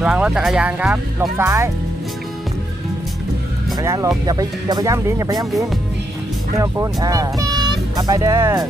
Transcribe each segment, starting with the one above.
ระวังรถจักรยานครับ หลบซ้าย จักรยานหลบ อย่าไป อย่าไปย่ำดิน อย่าไปย่ำดินเรื่องปูนอ่าเอาไปเดิน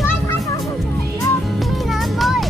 ช่วยท่านเอาหุ่นยนต์มีน้ำด้วย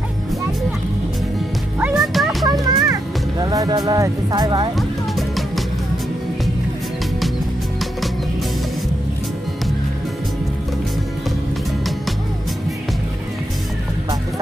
เอ้ยยายเนี่ยโอ้ยรถรถคนมาเดินเลยเดินเลยที่ซ้ายไว้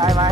ได้ไหม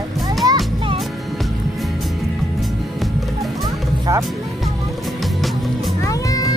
ครับ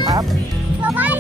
ครับบ๊านาบาย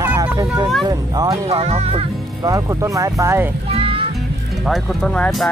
อ่านะขึ้นขึ้นขึ้นอ๋อ นี่รอเขาขุดรอเขาขุดต้นไม้ไปรอยขุดต้นไม้ไป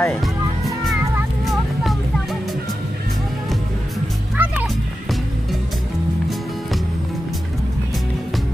รอาเด็ก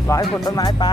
รอยขุดต้นไม้ไป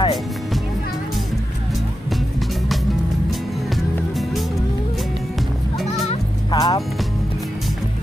ครับ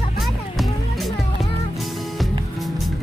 ป๊าป๊าแต่งงานไหนอะ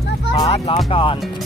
ป๊าพอป๊าสรอก่อนป